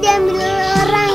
diambil orang.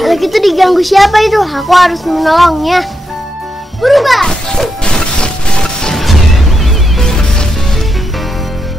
Kalau gitu diganggu siapa itu? Aku harus menolongnya. Berubah.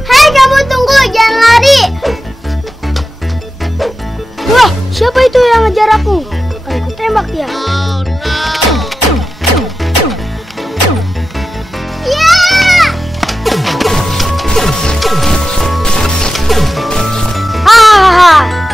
Hai kamu tunggu, jangan lari. Wah, siapa itu yang ngejar aku? Aku tembak dia.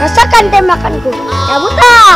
Rasakan tembakanku. Cabut ah.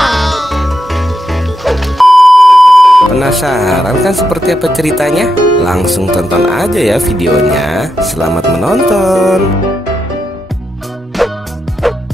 Penasaran kan seperti apa ceritanya? Langsung tonton aja ya videonya. Selamat menonton.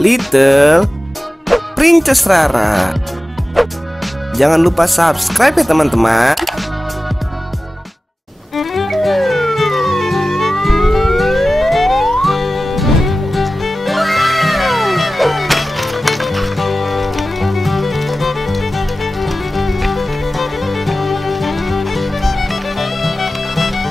Little Princess Rara. Jangan lupa subscribe ya teman-teman.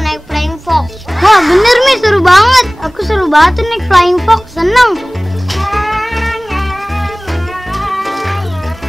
Naik flying fox. Wah bener Mi seru banget. Aku seru banget tuh naik flying fox, seneng.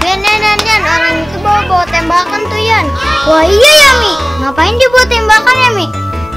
Yan, Yan, Yan, orang itu bawa bawa tembakan tuh Yan. Wah iya ya Mi, ngapain dia bawa tembakan ya Mi?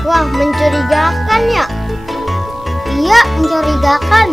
Wah mencurigakan ya. Iya mencurigakan.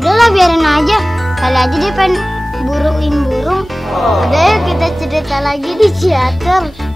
Udahlah biarin aja. Kali aja dia pengen buruin burung. Udah yuk kita cerita lagi di teater.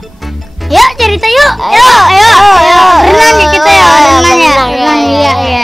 Yuk cerita yuk. Ayo, ayo, ayo. Berenang ya kita ya, berenang ya. Berenang ya. Iya,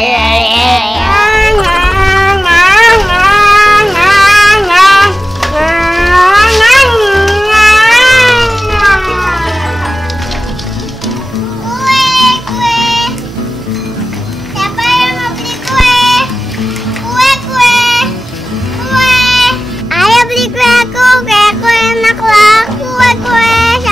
iya, iya.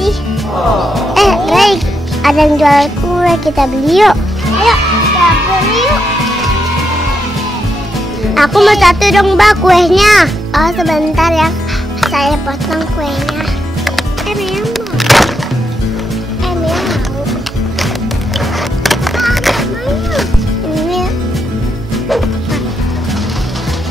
Sedih. Eh, Ray, ada yang jual kue, kita beli yuk. Ayo, kita beli yuk. Aku mau satu dong mbak kuenya. Oh sebentar ya, saya potong kuenya. Eh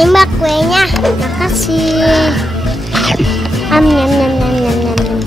Ini mbak kuenya, makasih. Am nyam nyam nyam nyam nyam.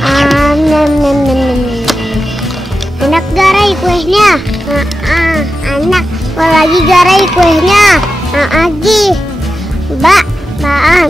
Am nyam nyam nyam nyam. Enak garai kuenya. Ah, enak. Mau lagi garai kuenya. Ah, lagi. Mbak, mbak.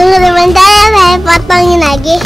Tunggu sebentar ya, saya potongin lagi.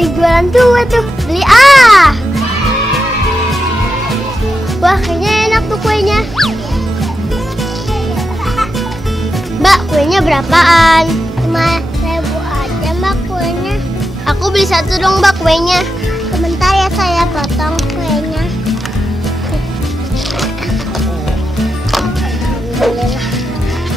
Ada jualan kue tuh. Beli ah. Wah, kayaknya enak tuh kuenya. Mbak, kuenya berapaan? Lima ribu aja mbak kuenya. Aku beli satu dong mbak kuenya. Sebentar ya saya potong kuenya.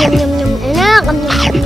Nyum nyum nyum enak. Nyum, nyum.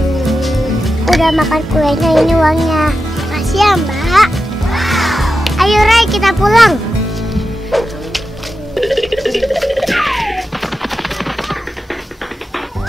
Udah makan kuenya ini uangnya. Makasih ya mbak. Ayo Ray kita pulang.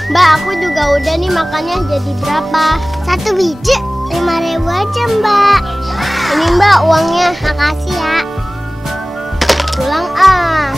Mbak, aku juga udah nih makannya jadi berapa? Satu biji lima ribu aja mbak. Ini mbak uangnya. Makasih ya. Pulang ah.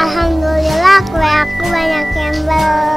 Alhamdulillah kue aku banyak yang beli.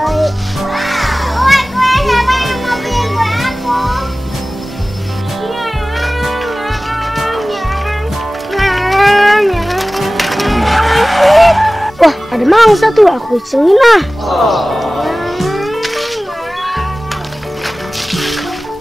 Ada mangsa tuh. Aku isengin lah.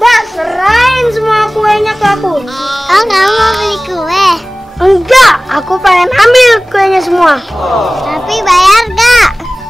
Mbak, serahin semua kuenya ke aku. Oh, kamu mau beli kue? Enggak, aku pengen ambil kuenya semua. Tapi bayar gak?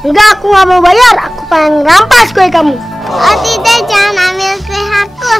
Enggak, aku nggak mau bayar. Aku pengen rampas kue kamu. Oh tidak, jangan ambil kue aku.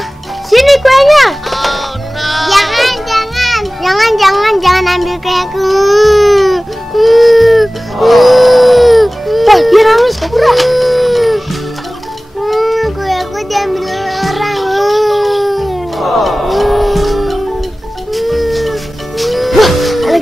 Sini kuenya. Jangan, jangan. Jangan, jangan, jangan ambil kue aku.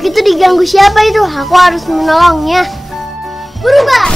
Itu diganggu siapa itu? Aku harus menolongnya. Berubah.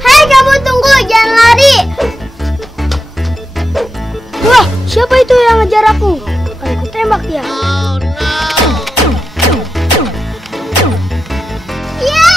Hai kamu tunggu, jangan lari. Wah, siapa itu yang ngejar aku? Aku tembak dia. Ya!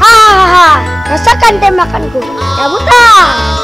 Hahaha, rasakan tembakanku. Cabutan.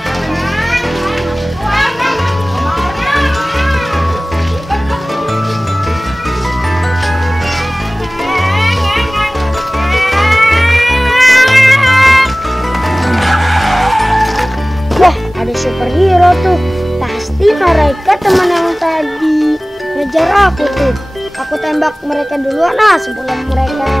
Ngejar aku tuh. Aku tembak mereka duluan lah sebelum mereka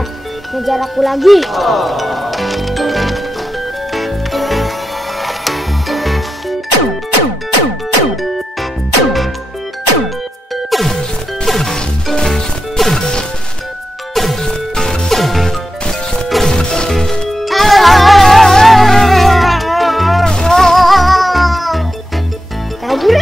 ngejar aku lagi.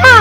Ah!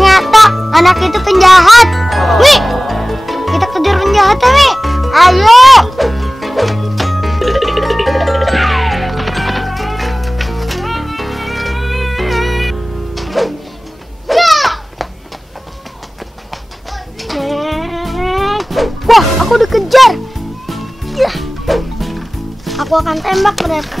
Aku akan tembak mereka.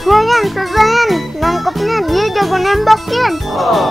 Wayan, selesaian. Nangkepnya dia jago nembak.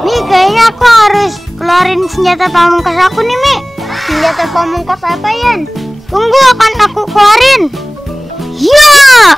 Mi, kayaknya aku harus keluarin senjata pamungkas aku nih, Mi. Senjata pamungkas apa, Yan? Tunggu, akan aku keluarin. Ya!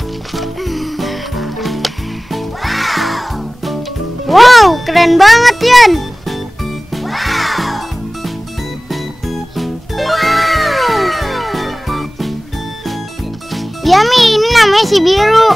Namanya si Biru.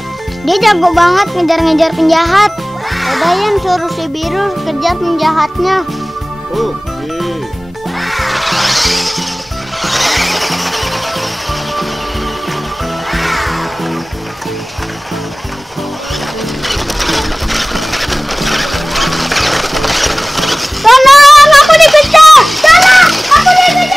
Dia jago banget ngejar-ngejar penjahat. Udah Yan suruh si Biru kejar penjahatnya. Oke.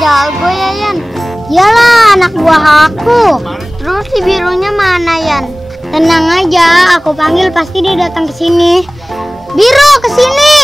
Jago ya, Yan. Iyalah, anak buah aku. Terus si Birunya mana, Yan? Tenang aja, aku panggil pasti dia datang ke sini. Biru, ke sini.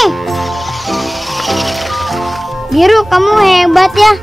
Biru, kamu hebat ya.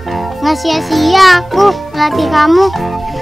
Nggak sia-sia aku latih kamu.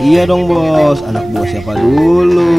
Iya dong bos, anak buah siapa dulu?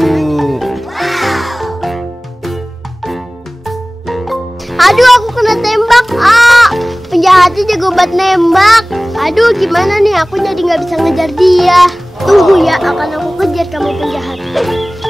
Jago banget nembak. Aduh, gimana nih? Aku jadi nggak bisa ngejar dia. Tunggu ya, akan aku kejar kamu penjahat.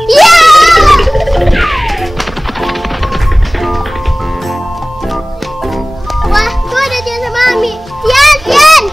Ya! Wah, tuh ada Tian sama Ami. Tian, Tian!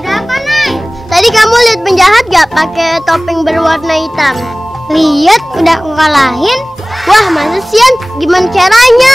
Ada apa, Nay? Tadi kamu lihat penjahat gak? pakai topeng berwarna hitam. Lihat udah aku kalahin. Wah, masa sian? Gimana caranya?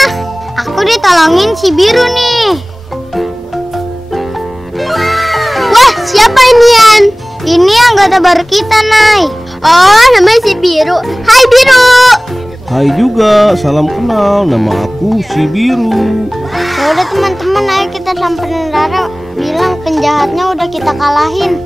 Aku ditolongin si biru nih. Siapa ini Yan? Ini anggota baru kita, Nay. Oh, namanya si Biru. Hai Biru. Hai juga, salam kenal. Nama aku si Biru. Ya udah teman-teman, ayo kita samperin Rara. Bilang penjahatnya udah kita kalahin.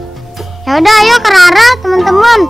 Ya udah, ayo ke Rara, teman-teman.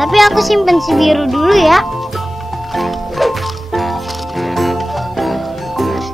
Tapi aku simpen si Biru dulu ya.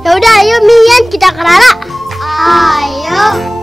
Ya udah, ayo Mian kita ke Rara. Ayo.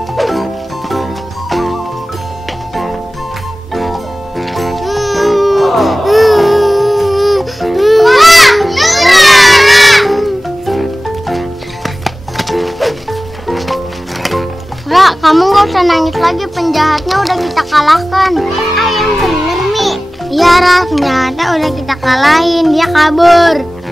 Lagi, penjahatnya udah kita kalahkan. Ayam bener, Mi. Iya, Ra, penjahatnya udah kita kalahin, dia kabur.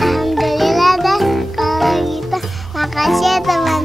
Alhamdulillah dah, kalau gitu. Makasih ya teman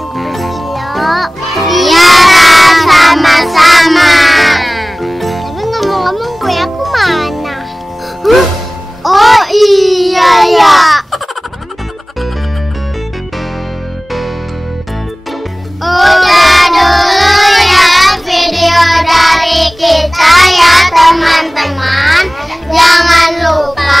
Jangan lupa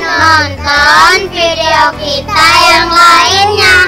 nonton video kita yang lainnya.